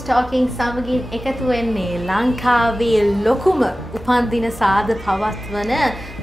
ස්ටෝකින් සමගින් එකතු වෙන්නේ ලංකාවේ ලොකුම උපන්දින සාද පවත්වන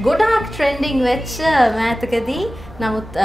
ගොඩක් ට්‍රෙන්ඩිං වෙච්ච මෑතකදී. නමුත්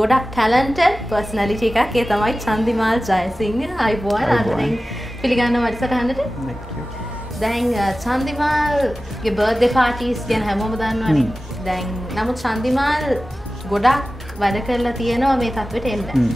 ගොඩක් ටැලන්ට පර්සනලිට එකක්. ඒ තමයි චන්දිමාල් ජයසිංහ. අයිබෝන් අදරෙන් පිළිගන්න වැඩසටහන්නට දැන් චන්දිමාල්ගේ බර්ධ පාටිස් ගැන හැමෝම දන්නවන. දැන් නමුත් චන්දිමාල් ගොඩක් වැඩ කරලා තියෙනවා මේ තත්වට එන්න.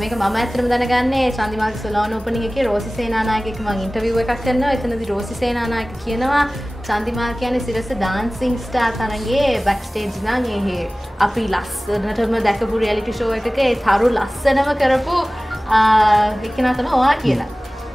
මේක ම ඇතරම දැනගන්නේ චන්දිමාල් සොලාන උපනික රෝසි සේනානායකක මං ඉන්ටවිව එකක් කරනවා. එතනදි රෝසි සේනානායක කියනවා චන්දිමාල් කියන සිරස ඩාන්සිං ස්ටා තරගේ බැක්ස්ටේජ් නම් ඒහේ අපි ලස්සනටම දැකපු රියලිටි ෂෝ එකක ඒ තරු ලස්සනම කරපු එකනා තම ඔවා කියලා.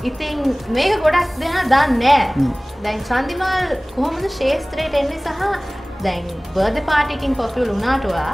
ඉතින් මේක ගොඩක් දෙන දන්නෑ දැන් චන්දිමාල් කොහොමද ශේස්ත්‍රයට එන්නේ සහ දැන් බර්ධ පාටිකින් පොපියුල් උනාටවා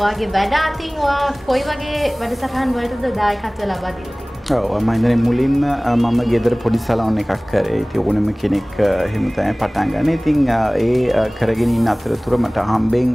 ඔයාගේ වැඩ අතින් ඔයා කොයි වගේ වැඩසටහන් වලටද දායකත්ව ලබා දීලා ඔව් මම ඉඳන් මුලින්ම මම ගෙදර පොඩි සලෝන් එකක් කරේ. ඉතින් ඕනම කෙනෙක් එහෙම තමයි පටන් ගන්න. ඉතින් ඒ කරගෙන ඉන්න අතරතුර මට හම්බෙන්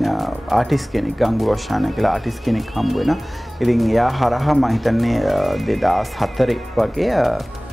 ආටිස් කෙනෙක් ගංගු රොෂාන කියලා ආටිස් කෙනෙක් හම්බ වෙනවා. ඉතින් එයා හරහා මම හිතන්නේ 2004 වගේ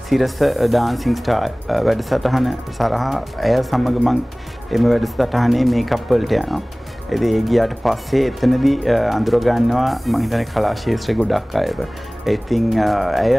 සිරස ඩාන්සිං ස්ටා වැඩසටහන සරහා ඇය සමග මං එම වැඩසටහනේ මේකප් වලට යනවා. එද ඒ ගියාට පස්සේ එතනදී අඳුරගන්නවා මහිතන කලාශේත්‍රය ගොඩක් අයව. ඉතිං ඇය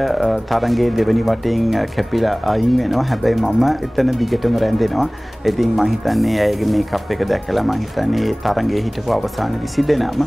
තරන්ගේ දෙවනි වටෙන් කැපිලා අයින් වෙනවා හැබැයි මම එතන දිගටම රැඳෙනවා. ඉතින් මහිතන්නේ ඇයගේ මේ කප් එක දැකලා මහිතන්නේ තරන්ගේ හිටපු අවසාන විසි දෙනම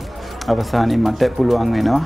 අවසානය මට පුළුවන් වෙනවා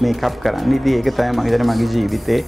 මේකප් කරන්න. ඉති ඒක තය මහිතන මගේ ජීවිතේ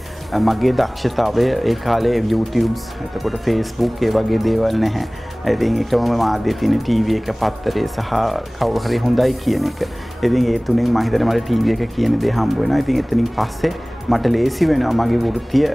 මගේ දක්ෂතාවය. ඒ කාලේ YouTubes එතකොට ෆේස්බුක් ඒ වගේ දේවල් නැහැ. ඇතින් එකම මාධ්‍ය තින ටීව එක පත්තරේ සහ කවුහරි හොඳයි කියන එක. ඉතින් ඒ තුනෙන් මහිතර මට ටීව එක කියන දේ හම්බුවෙන ඉතින් එතනින් පස්සේ මට ලේසි වෙනවා මගේ වෘතිය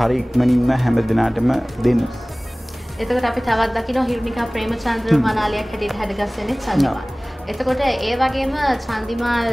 හරි ඉක්මනින්ම හැම දෙනාටම දෙන්න. එතකට අපි තවත් දකින හිරමිකා ප්‍රේමචන්ද්‍ර මනාලයක් හැටියට හැඩගස්සනෙ චන්දවා. එතකොට ඒ වගේම චන්දිමාල්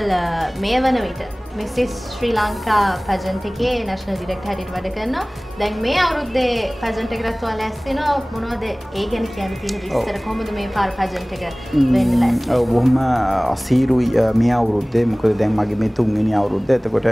මේ වන විට මිසිස් ශ්‍රී ලංකා පජන්ට එකේ නැශන දිරෙක්ට හැටිට වැඩ කරනවා. දැන් මේ අවුරුද්දේ පජන්ට එකරත්වා ලැස්සෙන මොනවද ඒ ගැන කියන තියෙන විස්තර? කොහොමද මේ පාර පජන්ට එක වෙන්න බොහොම අසීරුයි මේ අවුරුද්දේ. මොකද දැන් මගේ මේ තුන්වෙනි අවුරුද්ද. එතකොට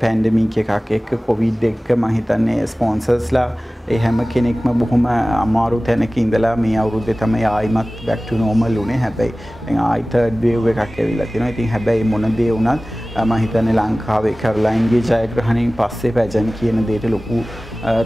පැන්ඩමික් එකක් එක්ක කොවිඩ් එක්ක මහිතන්නේ ස්පොන්සර්ස්ලා ඒ හැම කෙනෙක්ම බොහොම අමාරු තැනක ඉඳලා මේ අවුරුද්දේ තමයි ආයිමත් back to normal උනේ හැබැයි දැන් ආයි third wave එකක් ඇවිල්ලා තියෙනවා. ඉතින් හැබැයි මොන දේ වුණත් මම හිතන්නේ ලංකාවේ කැරලයින්ගේ ජයග්‍රහණයෙන් පස්සේ පැජන් කියන දෙයට ලොකු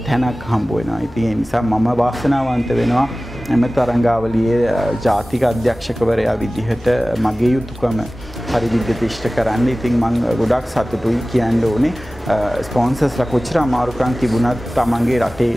තැනක් හම්බ වෙනවා. ඉතින් ඒ නිසා මම වාසනාවන්ත වෙනවා එම තරංගාවලියේ ජාතික අධ්‍යක්ෂකවරයා විදිහට මගේ යුතුකම හරි විද්‍යතිෂ්ට කරන්න. ඉතින් මං ගොඩක් සතුටුයි කියන්න ඕනේ. ස්පෝන්සස්ලා කොච්චර අමාරුකම් තිබුණත් තමන්ගේ රටේ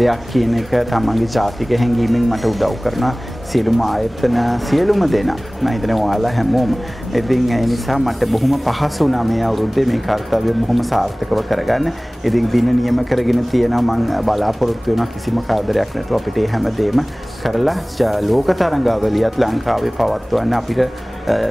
දෙයක් කියන එක තමන්ගේ ජාතික හැඟීමෙන් මට උදව් කරන සියලුම ආයතන සියලුම දෙනා මම හිතන්නේ ඔයාලා හැමෝම ඉතින් ඒ නිසා මට බොහොම පහසු වුණා මේ අවුරුද්දේ මේ කාර්යය බොහොම සාර්ථකව කරගන්න. ඉතින් දින නියම කරගෙන තියෙනවා මම බලාපොරොත්තු වෙනවා කිසිම කරදරයක් නැතුව අපිට මේ හැමදේම කරලා ලෝක තරඟාවලියත් ලංකාවේ පවත්වන්න අපිට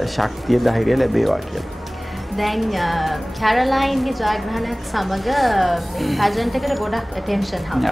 ශක්තිය ධෛර්යය ලැබේවා කියලා. දැන් කැරලයින්ගේ ජයග්‍රහණයක් සමඟ පැජන්ට එකට ගොඩක් ටෙන්ෂන් හම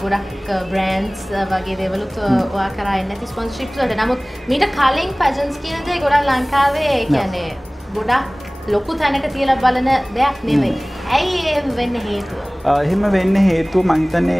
ගොඩක් බ්‍රන්ස් වගේ දෙවලුත් වා කරන්න ඇති ස්පොන්ශිප්ලට නමුත් මීට කලින් පැජන්ස් කියනදේ ගොඩක් ලංකාවේ කියන්නේ ගොඩක් ලොකු තැනක තියල බලන දෙයක් නෙවෙයි ඇයි වෙන්න හේතුව එහෙම වෙන්න හේතුව මහිතන්නේ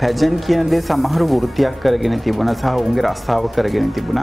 පැජන් කියන දේ සමහරු වෘතියක් කරගෙන තිබුණ සහ උන්ගේ රස්සාාව කරගෙන තිබුණ.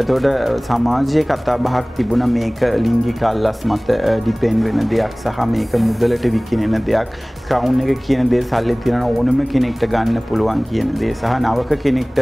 ඇතෝට සමාජය කතා බහක් තිබුණ මේක ලිංගික අල්ලස් මත ඩිපෙන් වෙන දෙයක් සහ මේක මුදලට විකිනෙන දෙයක් ක්‍රවුන් එක කියන දේ සල්ලි තිරන ඕනම කෙනෙක්ට ගන්න පුළුවන් කියන දේ සහ නවක කෙනෙක්ට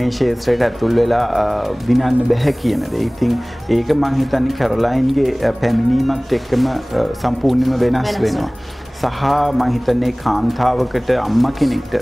මේ ශේත්‍රයට ඇතුල් වෙලා දිනන්න බැහැ කියන දේ. ඉතින් ඒක මංහිතන්නේ කැරලයින්ගේ පැමිණීමත් එක්කම සම්පූර්ණම වෙනස් වෙනවා. සහ මහිතන්නේ කාන්තාවකට අම්ම කෙනෙක්ට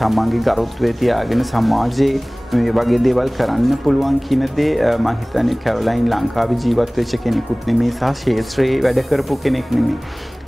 තමන්ගේ ගරුත්වය තියාගෙන සමාජයේ මේ වගේ දේවල් කරන්න පුළුවන් කියනදේ මහිතන කැවලයින් ලංකාව ජීවත්වේච කෙනෙකුත් නෙමේ සහ ශේත්‍රයේ වැඩ කරපු කෙනෙක් නෙමේ.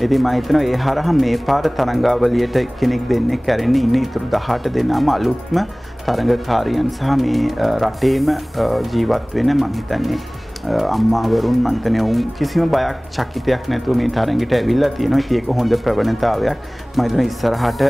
ඇති මහිතන ඒ හරහ මේ පාර තරංගාවලියට කෙනෙක් දෙන්න කැරෙන ඉන්න ඉතුරු දහට දෙනාම අලුත්ම තරඟකාරියන් සහ මේ රටේම ජීවත් වෙන මහිතන්නේ අම්මාවරුන් මන්තනය ඔවුන් කිසිම බයක් චකිතයක් නැතුව මේ තරගෙට ඇවිල්ලා තියෙනවා. ඒක හොඳ ප්‍රවණතාවයක්. මයිතන ඉස්සරහට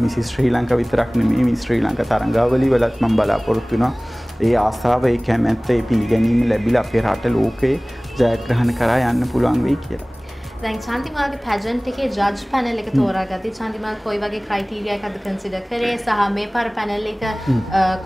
මිසි ශ්‍රී ලංක විතරක් නෙමේ මි ශ්‍රී ලංක තරංගාවලි වලත් මම් බලාපොරොත්තුනා ඒ ආසාාව ඒ කැමැත්ත ඒ පිළිගැනීම ලැබිල අපේ රට ලෝකයේ ජයග්‍රහණ කරා යන්න පුළුවන් වෙයි කියලා. දැන් චන්තිමාගේ පැජන්ට් එකේ ජජ් පැනල් එක තෝරාගත්තී. චන්තිමා කොයි වගේ ක්‍රයිටීරියා එකක්ද කන්සිඩර් කරේ? සහ මේ පර පැනල් එක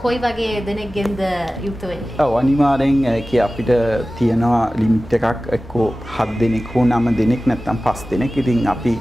කොයි වගේ දෙනෙක්ගෙන්ද යුක්ත වෙන්නේ? ඔව් අනිවාර්යෙන් ඒක අපිට තියෙනවා ලිමිට් එකක්. එක්කෝ හත් දෙනෙක් හෝ නම දෙනෙක් නැත්නම් පස් දෙනෙක්. ඉතින් අපි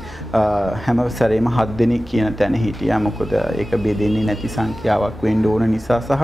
හැම සැරේම හත් දෙනෙක් කියන තැන හිටියා. මොකද ඒක බෙදෙන්නේ නැති සංඛ්‍යාවක් වෙන්න ඕන නිසා සහ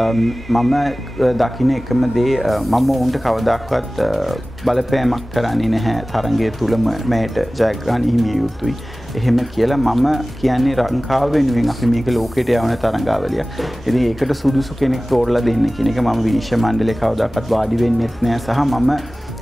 Um, මම uh, දකින එකම දේ uh, මම ඔවුන්ට කවදක්වත් uh, බලපෑමක් කරන්නේ නැහැ තරන්ගේ තුළම මෑට ජයග්‍රහණ හිමිය යුතුයි. එහෙම කියලා මම කියන්නේ රංකාව වෙනුවෙන් අපි මේක ලෝකෙට යවන තරංගාවලිය. ඉතින් ඒකට සුදුසු කෙනෙක් තෝරලා දෙන්න කියන එක මම විනිශ්චය මණ්ඩලේ කවදාකවත් වාඩි වෙන්නෙත් නෑ සහ මම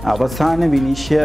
අවසාන විනිශ්චය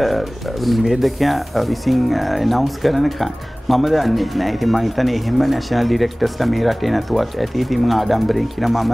නිවේදකයා විසින් එනවුන්ස් කරනකන් මම දන්නේ නෑ ඉතින් මම හිතන්නේ එහෙම නැෂනල් ඩිරෙක්ටර්ස්ලා මේ රටේ නැතුවත් ඇති. ඉතින් මම ආඩම්බරෙන් කියන මම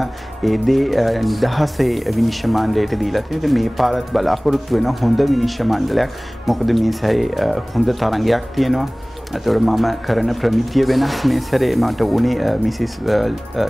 ඒ දේ නිදහසේ විනිශ්චය මණ්ඩලයට දීලා තියෙනවා. ඉතින් මේ පාරත් බලාපොරොත්තු වෙන හොඳ විනිශ්චය මණ්ඩලයක්. මොකද මේ සැරේ හොඳ තරඟයක් තියෙනවා. ඇතවට මම කරන ප්‍රමිතිය වෙනස් මේ සැරේ මට ඕනේ මිසිස්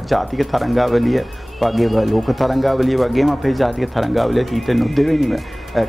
ජාතික තරංගාවලිය වගේ ලෝක තරංගාවලිය වගේම අපේ ජාතික තරංගාවලිය ඊට නොදෙවෙනිව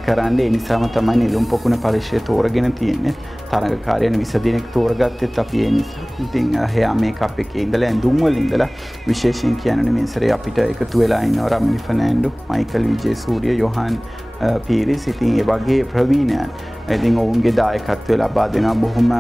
කරන්න. එනිසාම තමයි නිලුම් පොකුණ පරිශ්‍රය තෝරගෙන තියෙන්නේ. තරඟකාරයන් විස දෙනෙක් තෝරගත්තෙත් අපි ඒ නිසා. ඉතින් හයා මේ අප එක ඉඳලා ඇඳුම් වල ඉඳලා විශේෂයෙන් කියන්න මේ සැරේ අපිට එකතු වෙලා ඉන්නවා රම්නි ෆර්නෑන්ඩෝ මයිකල් විජේ සූරිය යොහන් පීරිස්. ඉතින් ඒ වගේ ප්‍රවීණයන් ඉතින් ඔවුන්ගේ දායකත්වය ලබා දෙනවා බොහොම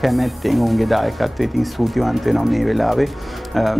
කැමැත්තෙන් ඔවුන්ගේ දායකත්වය ඉතින් ස්තුතිවන්ත වෙනවා මේ වෙලාවේ.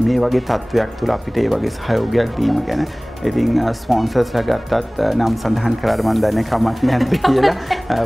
මේ වගේ තත්ත්වයක් තුළ අපිට ඒ වගේ සහයෝගයක් දීම ගැන. ඉතින් ස්පොන්සර්ස්ලා ගත්තත් නම් සඳහන් කරාට මම දන්නේ කමක් නැද්ද කියලා.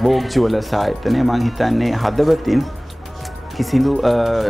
බෝග් ජුවලර්ස් ආයතනය මම හිතන්නේ හදවතින් කිසිදු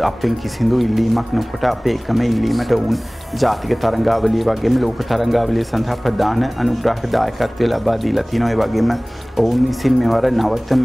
අපෙන් කිසිදු ඉල්ලීමක් නොකොට අපේ එකම ඉල්ලීමට ඔවුන් ජාතික තරංගාවලිය වගේම ලෝක තරංගාවලිය සඳහා ප්‍රධාන අනුග්‍රහක දායකත්වය ලබා දීලා තියෙනවා. ඒ වගේම ඔවුන් විසින් මෙවර නවතම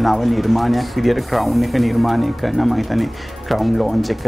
නව නිර්මාණයක් විදියට ක්‍රවුන් එක නිර්මාණය කරන මම හිතන්නේ ක්‍රවුන් ලෝන්ච් එක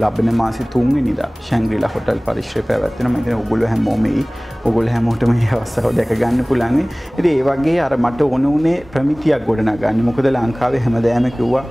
ලබන මාසේ 3 වෙනිදා ශැංග්‍රීලා හොටල් පරිශ්‍රය පැවැත්වෙනවා. මම හිතන්නේ ඔයගොල්ලෝ හැමෝම එයි. ඔයගොල්ලෝ හැමෝටම මේ අවස්ථාව දැක ගන්න පුළුවන්. ඉතින් ඒ වගේ අර මට ඕන උනේ ප්‍රමිතියක් ගොඩනගන්න. මොකද ලංකාවේ හැමදාම කිව්වා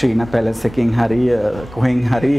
ශ්‍රීන පැලස් එකෙන් හරි කොහෙන් හරි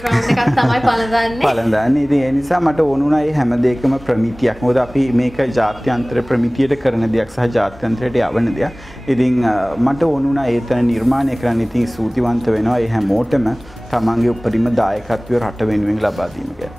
ක්‍රවුන් එකක් තමයි පලඳන්නේ පලඳන්න ඉතින් ඒ නිසා මට ඕනුනා ඒ හැම දෙයකම ප්‍රමිතියක් මොකද අපි මේක ජාත්‍යන්තර ප්‍රමිතියට කරන දෙයක් සහ ජාත්‍යන්තරයට යවන දෙයක්. ඉතින් මට ඕනුනා ඒතන නිර්මාණය කරන්න ඉතින් සූතිවන්ත වෙනවා ඒ හැමෝටම තමන්ගේ උපරිම දායකත්වය රට වෙනුවෙන් ලබා දීම ගැන.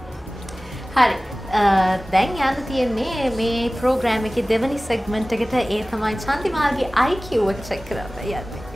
හරි. දැන් යන්න තියෙන්නේ මේ ප්‍රෝග්‍රෑම් එකේ දෙවනි සෙග්මන්ට් එකට ඒ තමයි චන්දිමාගේ එක චෙක් කරන්න යන්නේ.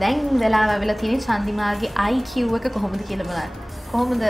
දැන් වෙලා වෙලා තියෙන චන්දිමාගේ IQ එක කොහොමද කියලා බලන්න. කොහොමද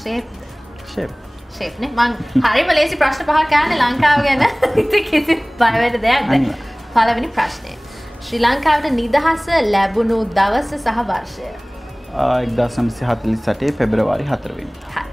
ෂේප් ෂේප් ෂේප් නේ මං හරිම ලේසි ප්‍රශ්න පහක් ගන්න ලංකාව ගැන ඉතින් කිසි බය වෙන්න දෙයක් නැහැ. පළවෙනි ප්‍රශ්නය. ශ්‍රී ලංකාවට නිදහස ලැබුණු දවස සහ වර්ෂය. 1948 පෙබරවාරි 4 වෙනිදා.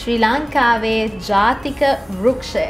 ශ්‍රී ලංකාවේ ජාතික වෘක්ෂය.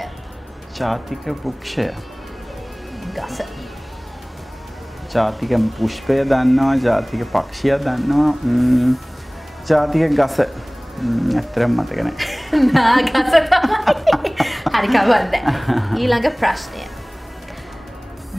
ජාතික වෘක්ෂය. ගස. ජාතික පුෂ්පය දන්නවා ජාතික පක්ෂිය දන්නවා. ජාතික ගස. ඇත්තරම් මතකන ගස හරිකවන්න ඊළඟ ප්‍රශ්නය.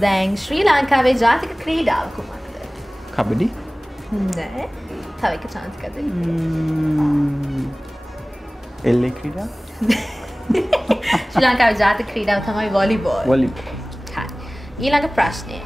දැන් ශ්‍රී ලංකාවේ ජාතික ක්‍රීඩාව කුමක්ද කබඩි. නෑ. තව එක චාන්තිකද එල්ලෙ ක්‍රීඩා? ශ්‍රී ලංකාව ජාතික ක්‍රීඩාව තමයි වොලිබෝල්. වොලිබෝල් ඊළඟ ප්‍රශ්නය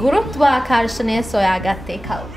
ගුරුත්වාකර්ශණය සොයාගත්තේ කවුද?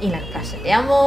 ඊළඟ ප්‍රශ්නයට යමු.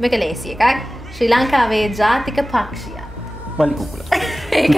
මේක ලේසි එකක්. ශ්‍රී ලංකාවේ ජාතික පක්ෂිය. වලි කුකුල. ඒක.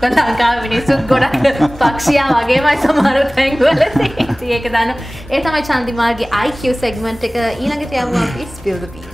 කොහොමද ලංකාවේ මිනිස්සුත් ගොඩක් පක්ෂියා වගේමයි සමහර තැන්වල තියෙන්නේ. ඒක දන්න. ඒ තමයි චන්දිමාගේ IQ segment එක ඊළඟට යමු අපි spill the beans.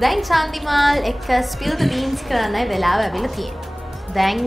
දැන් චන්දිමාල් එක්ක ස්පිල්ද බීන්ස් කරන්නයි වෙලාව ඇවිල තියෙන් දැන්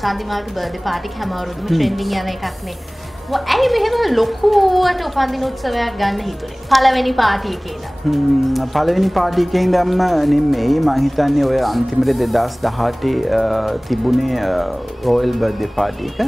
චන්දිමාල්ක බර්ඩ පාටික් හැමවරුදුම ට්‍රෙන්ඩිං යන එකක්නේ ඇයි මෙහෙම ලොකුවට උපන්දින උත්සවයක් ගන්න හිතුනේ? පලවෙනි පාටිය කියලා පලවෙනි පාටිකෙන් දම්ම නෙම්මෙයි මහිතන්නේ ඔය අන්තිමට දෙදස් දහටේ තිබුණේ රෝයල් බර්ධ පාටික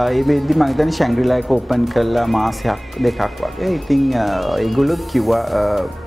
ඒවෙදදි මහිතන ශැංග්‍රිලායක ඕපන් කරලා මාසයක් දෙකක් වගේ. ඉතිං ඒගොලොත් කිව්වා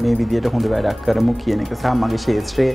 මේ විදියට හොඳ වැඩක් කරමු කියන එක සහ මගේ ශේත්‍රයේ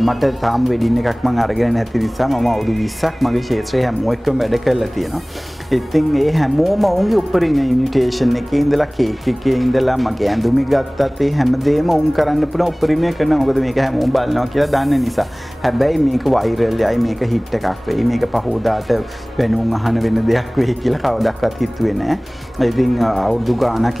මට තාම් වෙඩින්න එකක්ම අරගෙන නැති නිසා ම අවුදු විස්සක් මගේ ශේත්‍රය හැමෝ එක්කම වැඩ කරලා තියෙනවා. ඉතින් ඒ හැමෝම ඔවුන්ගේ උපරිම ඉනිටේෂන් එක ඉඳලා කේක් එකේ ඉඳලා මගේ ඇඳුමි ගත්තත් ඒ හැමදේම උන් කරන්න පුළුවන් උපරිමය කරන මොකද මේක හැමෝම බලනවා කියලා දන්න නිසා. හැබැයි මේක වෛරල් යයි මේක හිට් එකක් වෙයි මේක පහෝදාට වෙනුම් අහන වෙන දෙයක් වෙයි කියලා කවදක්වත් හිතුවේ නෑ. ඉතින් අවුරුදු ගාණක්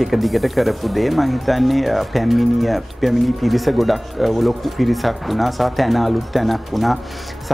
එක දිගට කරපු දේ. මම හිතන්නේ පැමිණිය පැමිණි පිරිස ගොඩක් ලොකු පිරිසක් වුණා. සහ තැන අලුත් තැනක් වුණා. සහ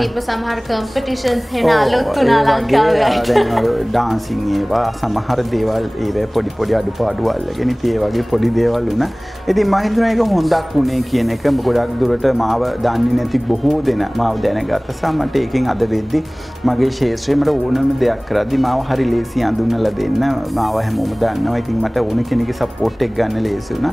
තිබ සමහර කම්පිටිෂන් හෙන අලුත් වුණා ලංකාවේ. ඩාන්සිං ඒවා සමහර දේවල් ඒ පොඩි පොඩි අඩු පාඩුවල්ලගෙන ඒ වගේ පොඩි දේවල් වුණ. ඉතින් මහිතන එක හොඳක් වුණේ කියන එක ගොඩක් දුරට මාව දන්නේ නැති බොහෝ දෙන මාව දැනගත්ත. සමට ඒකින් අද වෙද්දි මගේ ශේත්‍රයමට ඕනම දෙයක් කරදදි මාව හරි ලේසි අඳුන්නල දෙන්න. මාව හැමෝම දන්නවා. ඉතින් මට ඕන කෙනෙක සපෝට් එක් ගන්න ලේසි වුණ.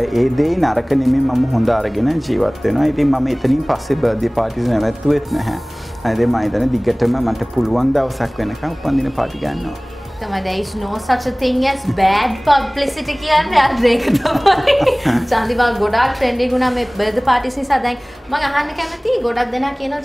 ඒ දේ නරක නෙමේ මම හොඳ අරගෙන ජීවත් වෙනවා. ඉතින් මම එතනින් පස්සේ බර්ධය පාටිස නැවැත්තුවෙත් නැහැ. ඇද මයිතන දිගටම මට පුළුවන් දවසක් වෙනකම් උපන්දින පාටි ගන්නවා. තමයි. දැයිස් නෝ සච තිං ඇස් බෑඩ් පබ්ලිසිට කියන්න. අදේක තමයි. චන්දිවා ගොඩක් ට්‍රෙන්ඩි ගුණ මේ බද පාටිස් නිසා. දැන් මං අහන්න කැමති ගොඩක් දෙනා කියන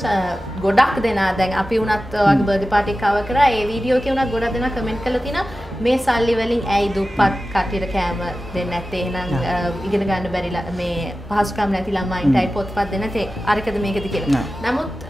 ගොඩක් දෙනා දැන් අපි වුණත් වගේ බර්ධ පාටි කව කරා. ඒ වීඩියෝ කියුණත් ගොඩක් දෙනා කමෙන්ට් කරලා තිනා මේ සල්ලි වලින් ඇයි දුප්පත් කට්ටියට කෑම දෙන්නේ නැත්තේ? එහෙනම් ඉගෙන ගන්න බැරිලා මේ පහසුකම් නැති ළමයින්ටයි පොත්පත් දෙන්න නැතේ අරකද මේකද කියලා. නමුත්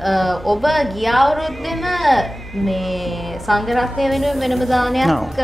ඔබ ගිය අවුරුද්දෙම මේ සංඝරත්නය වෙනුවෙන් වෙනම දානයක්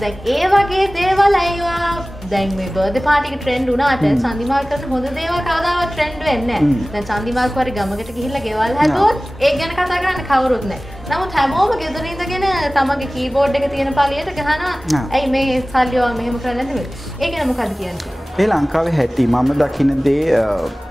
දැන් ඒ වගේ දේවල් ඇයිවා දැන් මේ බර්ධ පාටික ට්‍රෙන්ඩ් වුණාට චන්දිමාල් කරන හොඳ දේවල් කවදාවත් ට්‍රෙන්ඩ් වෙන්නේ. දැන් චන්දිමාල් කුවරි ගමකට ගිහිල්ලා ගෙවල් හැදුවොත් ඒක ගැන කතා කරන්න කවුරුත් නැහැ. නමුත් හැමෝම ගෙදර ඉඳගෙන තමන්ගේ කීබෝඩ් එක තියෙන පළියට ගහනවා. ඇයි මේ සල්ලියව මෙහෙම කරන්නේ නැතිද ඒක ගැන මොකද කියන්නේ? ඒ ලංකාවේ හැටි මම දකින දේ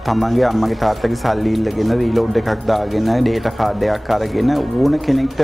තමන්ගේ අම්මගේ තාත්තගේ සල්ලි ඉල්ලගෙන රීලෝඩ් එකක් දාගෙන ඩේටා කාඩ් එකක් අරගෙන ඕන කෙනෙක්ට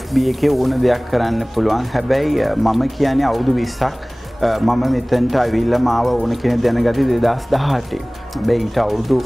FB එකේ ඕන දෙයක් කරන්න පුළුවන්. හැබැයි මම කියන්නේ අවුරුදු 20ක් මම මෙතැන්ට අවිල්ල මාව ඕන කෙන දැනගති දෙදස් දහටේ බැයිට අවුරුදු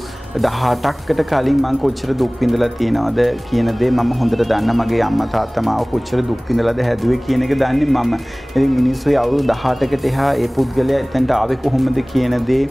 දහටක්කට කලින් මං කොච්චර දුක්විඳලා තියෙනවද කියනදේ ම හොඳට දන්න මගේ අම්ම තාත්තමාව කොච්චර දුක්විඳලද හැදුව කියන එක දන්නේ මම එ මිනිස්සු අවුරු දහටකට එහා ඒ පුද්ගලය එතැන්ට ආවෙ කොහොමද කියනදේ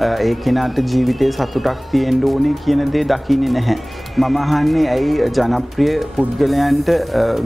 ඒ කෙනාට ජීවිතය සතුටක් තියෙන්ඩ ඕනේ කියනදේ දකින්නේ නැහැ. මම අහන්නේ ඇයි ජනප්‍රිය පුද්ගලයන්ට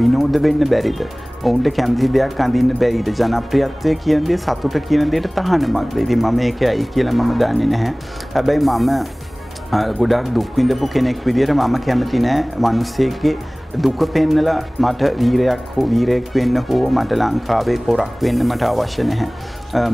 විනෝද වෙන්න බැරිද. ඔවුන්ට කැමති දෙයක් අඳන්න බැයිට ජනප්‍රියත්වය කියන්දේ සතුට කියන දෙයට තහන මක්ද? ඉති මම එක ඇයි කියල මම දන්නේ නැහැ. හැබැයි මම ගොඩක් දුක්විඳපු කෙනෙක් විදිට මම කැමති නෑ. මනුස්සේගේ දුක පෙන්නලා මට වීරයක් හෝ වීරයෙක් වෙන්න හෝ මට ලංකාවේ පොරක් වෙන්න මට අවශ්‍ය නැහැ.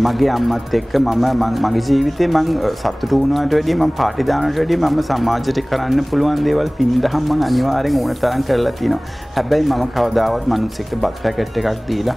මගේ අම්මත් එක්ක මම මගේ ජීවිතේ මං සතුට වුණුවට වැඩිය මම පාටිදානට වැඩිය මම සමාජයට කරන්න පුළුවන් දේවල් පින්දහම් මං අනිවාර්යෙන් ඕන තරම් කරලා තියෙනවා. හැබැයි මම කවදාවත් මිනිස්සෙක්ට බත් පැකට් එකක් දීලා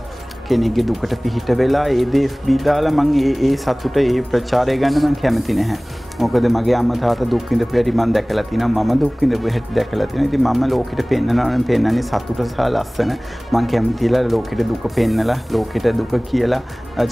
කෙනෙක්ගේ දුකට පිහිට වෙලා ඒ දේ බීදාලා මං ඒ සතුට ඒ ප්‍රචාරය ගන්න මං කැමති නැහැ. මොකද මගේ අම්ම තාත දුක්විඳ පැටි මන් දැකලා තින ම දුක්විඳ හැට දැකලා තින ති ම ලෝකට පෙන්න්නනන පෙන්න්නන්නේ සතුට සහ ලස්සන. මං කැමතිලා ලෝකෙට දුක පෙන්නලා ලෝකෙට දුක කියලා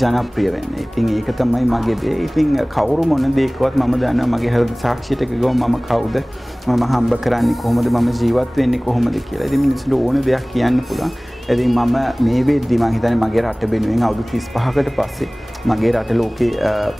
ජනප්‍රිය වෙන්න. ඉතින් ඒක තමයි මගේදේ ඉතින් කවරු මොන දේකවත් මම දන්න මගේ හරද සාක්ෂිතක ගව මම කවුද? මම හම්බ කරන්නේ කොහොමද? මම ජීවත් වෙන්නේ කොහොමද කියලා. ඉති මිනිසුට ඕන දෙයක් කියන්න පුළුවන්. ඇති මම මේ වෙද්දි මහිතන මගේ රට බෙනුවෙන් අවුදු තිස් පහකට පස්සේ මගේ රට ලෝකේ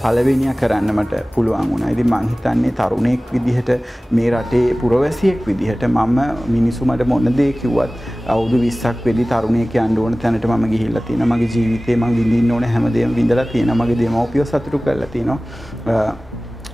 පලවෙනිය කරන්නමට පුළුවන් වුණ. ඉදි මංහිතන්නේ තරුණෙක් විදිහට මේ රටේ පුරවැසියෙක් විදිහට මම මිනිසුමට මොන්න දේ කිව්වත් අවුදු විස්සක් වෙදි තරුණයක අන්ඩුවන තැනට ම ගිහිල්ල තියෙන මගේ ජීවිතේ මං විඳින්න ඕන හැමදේම විඳලා තියෙන මගේ දෙමවපියෝ සතුරු කරලා තියෙනවා.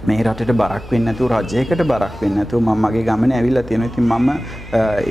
මේ රටට බරක් වෙන්නතු රජයකට බරක් වෙන්නතු ම මගේ ගමන ඇවිල්ල තියෙන ඉතින් මම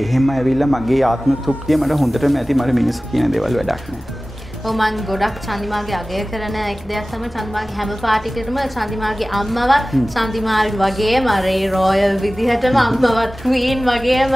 එහෙම ඇවිල්ල මගේ ආත්ම තෘප්තිය මට හොඳට ඇති. මට මිනිස් කියන දෙවල් වැඩක්නෑ ඔමන් ගොඩක් චන්දිමාගේ අගය කරන එක් දෙයක් තම චන්දමාගේ හැම පාටිකටම චන්දිමාගේ අම්මවත් චන්දිමාල් වගේ මරේ රෝයල් විදිහටම අම්මවත් ක්වීන් වගේම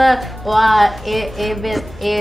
ඒ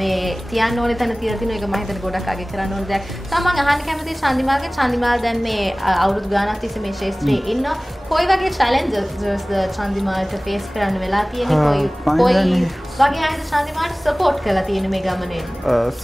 මේ තියන්න ඕන තැන තියතින එක මහිතන ගොඩක් අගේ කරන්න ඕන. දෙයක් තමන් අහන්න කැමති චන්දිමාගේ චන්දිමාල් දැන් මේ අවුරුදු ගානක් තිස්සේ මේ ශේත්‍රයේ ඉන්න කොයි වගේ චලෙන්ජස්ද චන්දිමාල්ට ෆේස් කරන්න වෙලා තියෙන කොයි කොයි වගේ අයද චන්දිමාට සපෝට් කලා තියෙන මේ ගමනෙන්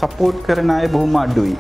සපෝට් කරන අය බොහොම අඩුයි.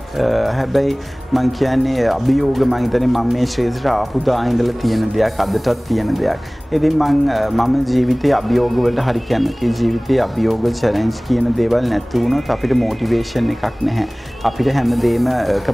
හැබැයි මං කියන්නේ අභියෝග මං මේ ශ්‍රේෂ්‍ර ආපුදා ඉඳල තියෙන දෙයක් අදටත් තියෙන දෙයක්. ඉතින් මං මම ජීවිතය අභියෝගවලට හරි කැමති ජීවිතය අභියෝග චලෙන්ජ් කියන දේවල් නැතුවුණොත් අපිට මෝටිවේෂන් එකක් නැහැ. අපිට හැමදේම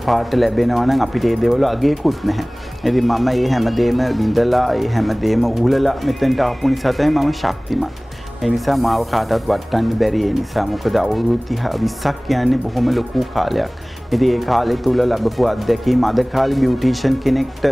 පාට ලැබෙනවනම් අපිට ඒ දෙවල අගේකුත් නැහැ. ඇති මම ඒ හැමදේම විඳලා ඒ හැමදේම උහලලා මෙතැන්ට ආපු නිසාතයි මම ශක්තිමත්. එනිසා මාව කාටත් වට්ටන්න බැරි. ඒ නිසා මොකද අවුරුදු තිහ විස්සක් කියන්නේ බොහොම ලොකු කාලයක්. ඉතින් ඒ කාලේ තුල ලැබපු අත්දැකීම් අද කාලේ බියුටිෂන් කෙනෙක්ට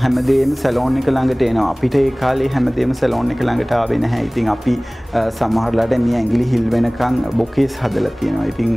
හැමදේම සැලෝන් එක ළඟට එනවා අපිට ඒ කාලේ හැමදේම සැලෝන් එක ළඟට ආවේ නැහැ. ඉතින් අපි සමහරලාට මේ ඇඟිලි හිල් වෙනකන් බොකේස් හදලා තියෙනවා. ඉතින්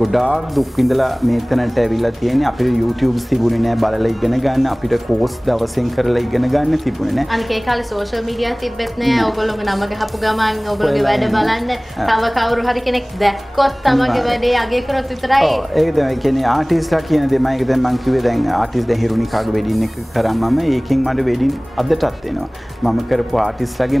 ගොඩාක් දුක් විඳලා මේතනට ඇවිල්ලා තියෙන්නේ. අපිට YouTubeස් තිබුණේ නැහැ බලලා ඉගෙන ගන්න. අපිට කෝස් දවසෙන් කරලා ඉගෙන ගන්න තිබුණේ නැහැ. අනික ඒ කාලේ සෝෂල් මීඩියා තිබෙත් නැහැ. ඔයගොල්ලෝගේ නම ගහපු ගමන් ඔයගොල්ලෝගේ වැඩ බලන්න තව කවුරු හරි කෙනෙක් දැක්කොත් තමගේ වැඩේ අගය කරොත් විතරයි. ඒක තමයි. කියන්නේ ආටිස්ලා කියන දේ මම ඒක දැන් මම කිව්වේ දැන් ආටිස් දැන් හිරුනිකාගේ වෙඩින් එක කරාම ඒකෙන් මට වෙඩින් අදටත් එනවා. මම කරපු ආටිස්ලගේ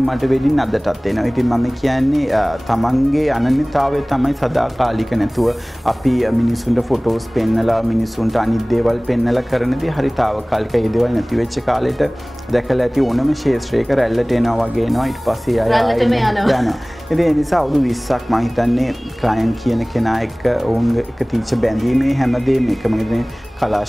මට වෙඩින් අදටත් එනවා. ඉතින් මම කියන්නේ තමන්ගේ අනන්‍යතාවය තමයි සදාකාලික නැතුව අපි මිනිසුන්ට ෆොටෝස් පෙන්නලා මිනිසුන්ට අනිදේවල් පෙන්නල කරනදි හරිතාවකාලික ඒදවල් නැතිවෙච්ච කාලෙට දැකල ඇති ඕනම ශේත්‍රයක රැල්ලට එනවා වගේනවා ඉට පසේ අය යනවා. එති එනිසා අවුදු විස්සක් මහිතන්නේ ක්‍රයන් කියන කෙනා එක ඔවුන් එක තීච බැඳීමේ හැමදේ එකමගෙන කලා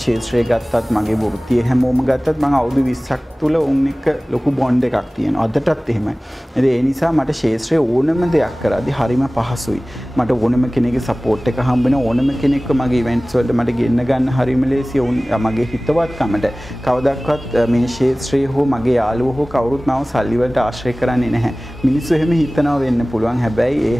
ශේත්‍රය ගත්තත් මගේ වෘතිය හැමෝම ගත්තත් මං අවුදු විස්සක් තුළ උන් එක ලොකු බොන්්ඩ එකක් තියෙන අදටත් එහෙමයි. ඇද ඒ නිසා මට ශේත්‍රය ඕනම දෙයක් කරදි හරිම පහසුයි. මට ඕනම කෙනෙක සපෝට් එක හම්බෙන ඕනම කෙනෙක් මගේ වෙන්ස්වලට මට ගෙන්න්න ගන්න හරිම ලේසි ඔවුන් මගේ හිතවත්කමට කවදක්වත් මේ ශේත්‍රයේ හෝ මගේ යාලුව හෝ කවරුත් මාව සල්ලිවලට ආශ්‍රය කරන්නේ නැහැ. මිනිස්සු එහෙම හිතනව වෙන්න පුළුවන් හැබැයි ඒ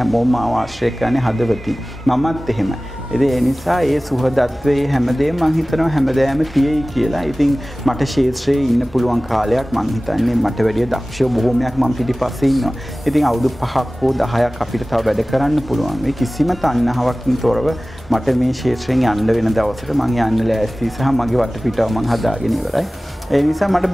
හැමෝම මාව ආශ්‍රය කරන්නේ හදවති. මමත් එහෙමයි. එති එනිසා ඒ සුහදත්වේ හැමදේ මංහිතනව හැමදෑම තියෙයි කියලා. ඉතින් මට ශේත්‍රයේ ඉන්න පුළුවන් කාලයක් මංහිතන්නේ මට වැඩිය දක්ෂය බොහෝමයක් මං පිටි පස්සඉන්නවා ඉතින් අවුදු පහක් හෝ දහයක් අපිට තව වැඩ කරන්න පුළුවන්. මේ කිසිම තන්නහවකින් තොරව මට මේ ශේත්‍රයෙන් යන්න වෙන දවසට මං යන්න ලෑස්ති සහ මගේ වට පිටව මං හදාගෙන ඉවරයි. ඒ නිසා මට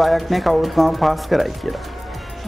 බයක්නය කවුරුත්මාව පාස් කරයි කියලා.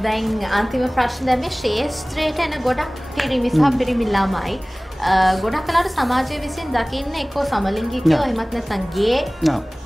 දැන් අන්තිම ප්‍රශ්න දැම ශේස්ත්‍රයට එන ගොඩක් පිරිමි සහ පිරිමි ළමයි. ගොඩක් කලාට සමාජය විසින් දකින්න එක්කෝ සමලින්ගිකයෝ එමත් නැතන් ගේ.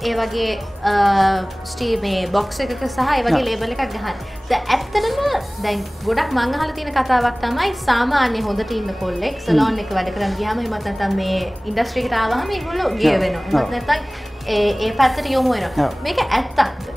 ඒ වගේ ස්ටීමේ බොක්ස එකක සහ ඒවගේ ලේබල එකක් ගහන් ඇත්තනම දැන් ගොඩක් මංහල තියෙන කතාවක් තමයි සාමාන්‍ය හොඳට ඉන්න කොල්ලෙක් සලෝන් එක වැඩ කරන්න ගියාම එමත් නැතම් මේ ඉන්ඩස්ට්‍රිකට ආවහම ඒගොල්ලෝ ගේ වෙනවා. එමත් නැතන් ඒ පැත්තට යොමු වෙනවා. මේක ඇත්තක්ද?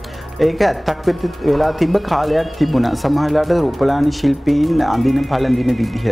ඒක ඇත්තක් වෙත වෙලා තිබ කාලයක් තිබුණ. සමහලාට රූපලානි ශිල්පීන් අඳින පලඳින විදිහ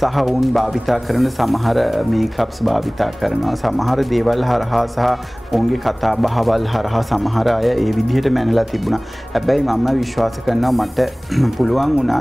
සහ ඔවුන් භාවිතා කරන සමහර මේකප්ස් භාවිතා කරනවා සමහර දේවල් හරහා සහ ඔවුන්ගේ කතා බහවල් හරහා සමහර අය ඒ විදිහට මැනලා තිබුණා. හැබැයි මම විශ්වාස කරනවා මට පුළුවන් වුණා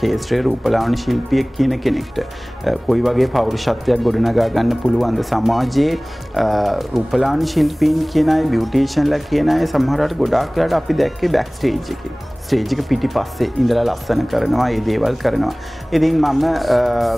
ශේත්‍රයේ රූපලාවන ශිල්පියෙක් කියන කෙනෙක්ට. කොයි වගේ පෞරුෂත්වයක් ගොඩනගා ගන්න පුළුවන්ද? සමාජයේ රූපලාන ශිල්පීන් කියනයි බියුටේෂන්ල කියනය සමහරට ගොඩාක්ලට අපි දැක්කේ බැක්ස්ටේජ් එක. ස්ටේජික පිටි පස්සේ ඉඳලා ලස්සන කරනවා ඒ දේවල් කරනවා. ඉතින් මම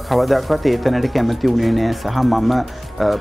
කවදක්වත් ඒතනට කැමති වුණේ නෑ සහ මම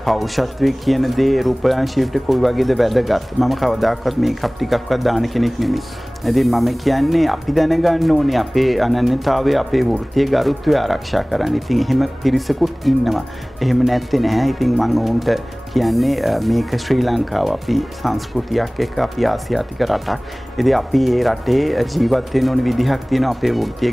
පෞෂත්වය කියන දේ රූපයන් ශිප්ට කොයි වගේද වැදගත් මම කවදක්වත් මේ කප්ටිකක්වත් දාන කෙනෙක් නෙමේ. ඇති මම කියන්නේ අපි දැනගන්න ඕනේ අපේ අනන්‍යතාවේ අපේ වෘතිය ගරුත්වය ආරක්ෂා කරන්න ඉතින් එහෙම පිරිසකුත් ඉන්නවා. එහෙම නැත්තේ නැහැ ඉතින් මං ඔවුන්ට කියන්නේ මේක ශ්‍රී ලංකාව අපි සංස්කෘතියක් එක අපි ආසියාතික රටක්. එදි අපි ඒ රටේ ජීවත්වයෙන් ඕන විදිහක් තියෙන අපේ වෘතිය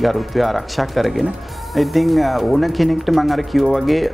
ගරුත්වය ආරක්ෂා කරගෙන. ඉතිං ඕන කෙනෙක්ට මං අර කිවෝ වගේ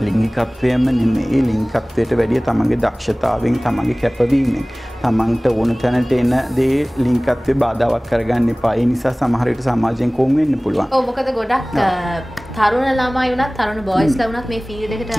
ලිංගිකත්වයම නෙමේ ලිංකත්වයට වැඩිය තමන්ගේ දක්ෂතාවෙන් තමන්ගේ කැපවීමෙන් තමන්ට ඕන තැනට එන්න දේ ලිංකත්වය බාධාවක් කරගන්න එපා ඒ නිසා සමහරයට සමාජයෙන් කොම් වෙන්න පුළුවන් ඕමකද ගොඩක් තරුණ ළමයි වුණත් තරුණ බොයිස් ලවුණත් මේ ෆීල්ඩ එකට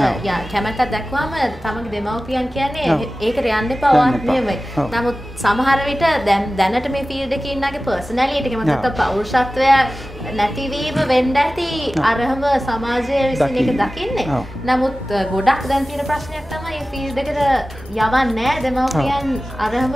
කැමැත්තක් දැක්වාම තමගේ දෙමව්පියන් කියන්නේ ඒකට යන්න පවාත්මයමයි නමුත් සමහර විට දැන් දැනට මේ ෆීල්ඩ එකන්නගේ පර්සනලියට එකමත පෞරුෂත්වය නැතිවීම වෙන්ඩ ඇති අරහම සමාජය විසින එක දකින්න. නමුත් ගොඩක් දැන් තියෙන ප්‍රශ්නයක් තමයි ෆිල් දෙකට යවන්න නෑ දෙමවපියන් අරහම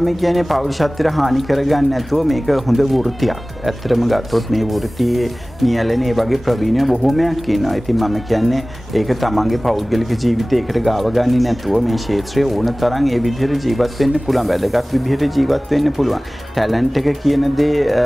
මම කියන්නේ පෞරුෂත්වයට හානි කරගන්න නැතුව මේක හොඳ වෘත්තියක්. ඇත්තටම ගත්තොත් මේ වෘත්තියේ නියැලෙන වගේ ප්‍රවීණය බොහෝමයක් ඉන්නවා. ඉතින් මම කියන්නේ ඒක තමන්ගේ පෞද්ගලික ජීවිතයකට ගාව ගන්නේ නැතුව මේ ක්ෂේත්‍රයේ ඕන තරම් ඒ විදිහට ජීවත් වෙන්න පුළුවන්. වැදගත් විදිහට ජීවත් වෙන්න පුළුවන්. ටැලන්ට් එක කියන දේ අ,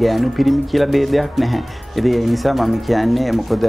ගෑනු පිරිමි කියලා ભેදයක් නැහැ. ඉතින් ඒ නිසා මම කියන්නේ මොකද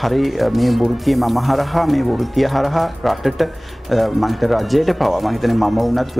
හරි මේ වෘත්තිය මම හරහා මේ වෘත්තිය හරහා රටට මංට රජයට පවා මහිතන මම වනත්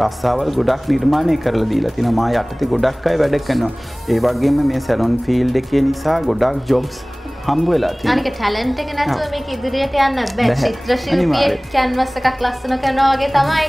රස්සාවල් ගොඩක් නිර්මාණය කරලා දීලා තින මා යටතේ ගොඩක් අය වැඩ කරනවා ඒ වගේම මේ සැලොන් ෆිල්ඩ එක නිසා ගොඩක් ජොබ්ස් හම්බ වෙලා තියෙනවා. අනික ටැලන්ට් එක නැතුව මේක ඉදිරියට යන්න බෑ බැහැ. චිත්‍ර ශිල්පියෙක් අනිවාර්යෙන්. කැන්වස් එකක් ලස්සන කරනවා වගේ තමයි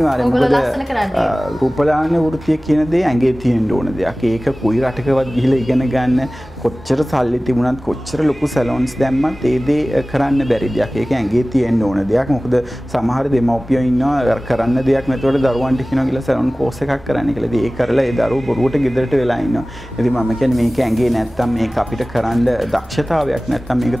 ඔයගොල්ලෝ මොකද රූපලායන වෘත්තිය කියන දේ ඇඟේ තියෙන්න ඕන දෙයක්. ඒක කොයි රටකවත් ගිහිලා ඉගෙන ගන්න කොච්චර සල්ලි තිබුණත් කොච්චර ලොකු සැලොන්ස් දැම්මත් ඒ දේ කරන්න බැරි දෙයක්. ඒක ඇඟේ තියෙන්න ඕන දෙයක්. මොකද සමහර දෙමව්පියෝ ඉන්නවා කරන්න දෙයක් නැතුවට දරුවන්ට කියනවා කියලා සැලොන් කෝස් එකක් කරන්න කියලා. ඒ කරලා ඒ දරුවෝ බොරුවට ගෙදරට වෙලා ඉන්නවා. ඉතින් මම කියන්නේ මේක ඇඟේ නැත්තම් මේක අපිට කරන්න දක්ෂතාවයක් නැත්තම් මේක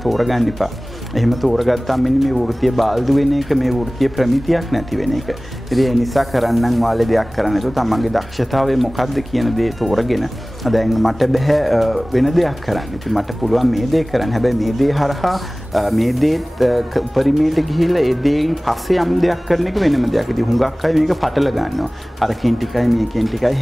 තෝරගන්න එපා. එහෙම තෝරගත්තාම මෙන්න මේ වෘත්තිය බාල්දු වෙන එක මේ වෘත්තිය ප්‍රමිතියක් නැති වෙන එක. ඉතින් ඒ නිසා කරන්නම් වාලේ දෙයක් කරන්න නැතුව තමන්ගේ දක්ෂතාවය මොකක්ද කියන දේ තෝරගෙන දැන් මට බෑ අ, වෙන දෙයක් කරන්න. ඉතින් මට පුළුවන් මේ දේ කරන්න. හැබැයි මේ දේ හරහා අ, මේ දේත් අ, ක- උපරිමයට ගිහිල්ලා ඒ දේෙන් පස්සේ යම් දෙයක් කරන එක වෙනම දෙයක්. ඉතින් හුඟක් අය මේක පටල ගන්නවා. අරකින් ටිකයි මේකෙන් ටිකයි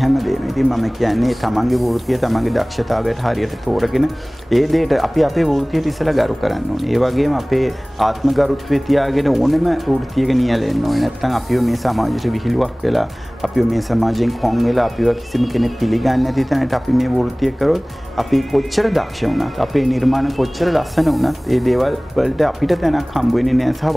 හැමදේම. ඉතින් මම කියන්නේ තමන්ගේ වෘත්තිය තමන්ගේ දක්ෂතාවයට හරියට තෝරගෙන ඒ දේට අපි අපේ වෘත්තියට ඉස්සලා ගරු කරන්න ඕනේ. ඒ වගේම අපේ ආත්ම ගරුත්වය තියාගෙන ඕනෙම වෘත්තියක නියැලෙන්න ඕනේ. නැත්නම් අපිව මේ සමාජයට විහිළුවක් වෙලා අපිව මේ සමාජයෙන් කොන් වෙලා අපිව කිසිම කෙනෙක් පිළිගන්නේ නැති තැනට අපි මේ වෘත්තිය කරොත් අපි කොච්චර දක්ෂ වුණත් අපේ නිර්මාණ කොච්චර ලස්සන වුණත් ඒ දේවල් වලට අපිට තැනක් හම්බ වෙන්නේ නැහැ සහ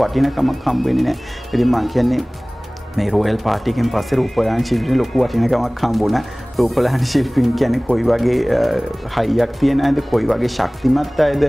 වටිනකමක් හම්බ වෙන්නේ නැහැ. ඉතින් මම කියන්නේ මේ රෝයල් පාටිකෙන් පස්සේ රූපලායන ශිල්පින් ලොකු වටිනකමක් හම්බුණා. රූපලායන ශිල්පීන් කියන්නේ කොයි වගේ අ, හයියක් තියෙන අයද, කොයි වගේ ශක්තිමත් අයද,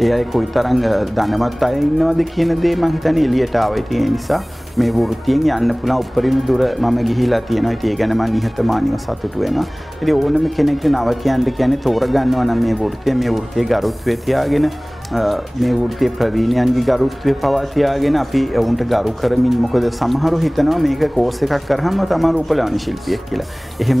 ඒ අය කොයි තරම් අ, ධනවත් අය ඉන්නවද කියන දේ මම හිතන්නේ එළියට ආවා. ඉතින් ඒ නිසා මේ වෘත්තියෙන් යන්න පුළුවන් උපරිම දුර මම ගිහිලා තියෙනවා. ඉතින් ඒ ගැන මම නිහතමානීව සතුටු වෙනවා. ඉතින් ඕනම කෙනෙක්ට නවකයන්ට කියන්නේ තෝරගන්නවා නම් මේ වෘත්තිය මේ වෘත්තියේ ගරුත්වය තියාගෙන අ, මේ වෘත්තිය ප්‍රවීණයන්ගේ ගරුත්වය පවා තියාගෙන අපි ඔවුන්ට ගරු කරමින් මොකද සමහරු හිතනවා මේක කෝස් එකක් කරාම තමයි රූපලාවන්‍ය ශිල්පියෙක් කියලා. එහෙම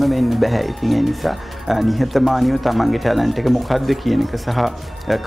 වෙන්න බෑ. ඉතින් ඒ නිසා අ, නිහතමානීව තමන්ගේ ටැලන්ට් එක මොකක්ද කියන එක සහ අ,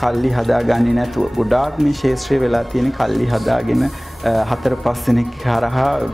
කල්ලි හදාගන්නේ නැතුව ගොඩාක් මේ ශාස්ත්‍රයේ වෙලා තියෙන කල්ලි හදාගෙන අ, හතර පස් දෙනෙක් හරහා අ,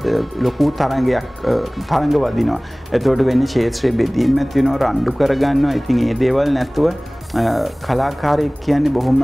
ලොකු තරංගයක් අ, තරංග වදිනවා. එතකොට වෙන්නේ ශාස්ත්‍රයේ බෙදීම් ඇති වෙනවා රණ්ඩු කරගන්නවා. ඉතින් ඒ දේවල් නැතුව අ, කලාකාරයෙක් කියන්නේ බොහොම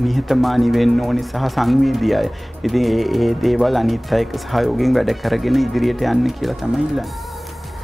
නිහතමානී වෙන්න ඕනි සහ සංවේදී අය. ඉතින් ඒ ඒ දේවල් අනිත් අය එක්ක සහයෝගයෙන් වැඩ කරගෙන ඉදිරියට යන්න කියලා තමයි ඉල්ලන්නේ.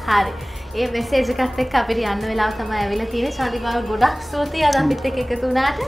හරි ඒ මෙසේජ් එකත් එක්ක අපිට යන්න වෙලාව තමයි ඇවිල්ලා තියෙන්නේ. ශාන්තිමාව ගොඩක් ස්තුතියි අද අපිත් එක්ක එකතු වුණාට.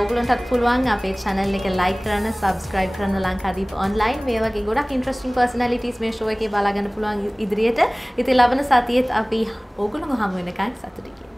ඔයගලන්ටත් පුළුවන් අපේ channel එක like කරන්න subscribe කරන්න ලංකාදීප online. මේ වගේ ගොඩක් interesting personalities මේ show එකේ බලාගන්න පුළුවන් ඉදිරියට. ඉතින් ලබන සතියේත් අපි ඕගොල්ලෝ හමු වෙනකන් සතුටින්